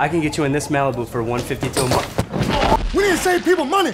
I can get you in this Malibu for 152 a month. We need to save people money.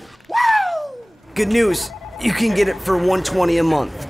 Good news, you can get it for 120 a month.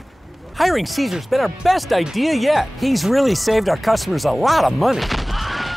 Hiring Caesar's been our best idea yet. He's really saved our customers a lot of money.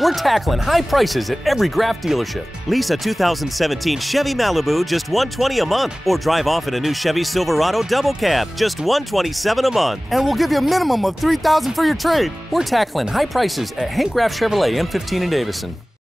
We're tackling high prices at every Graff dealership. Lease a 2017 Chevy Malibu just 120 a month or drive off in a new Chevy Silverado double cab just 127 a month. And we'll give you a minimum of 3000 for your trade. We're tackling high prices at Hank Graff Chevrolet M15 in Davison.